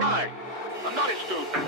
Right. I'm not a student.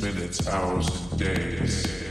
Minutes, hours, and days.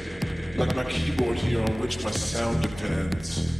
Like my keyboard here on which my sound depends.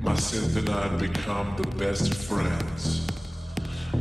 My synth and I become the best friends.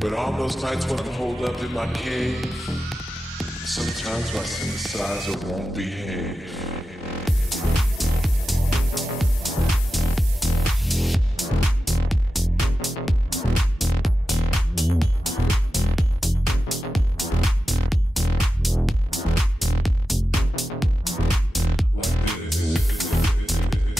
But on those nights when I'm holed up in my cave, sometimes my synthesizer won't behave.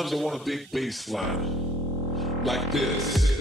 Sometimes I want a big bass line like this.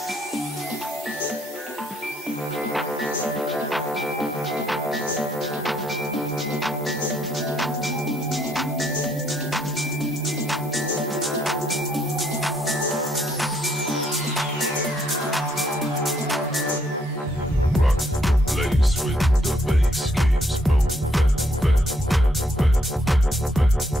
Ha ha ha ha.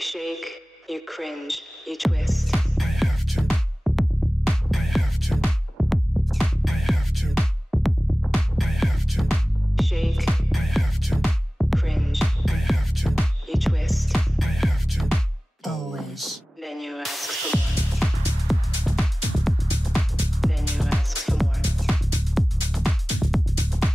shake, you cringe, you twist.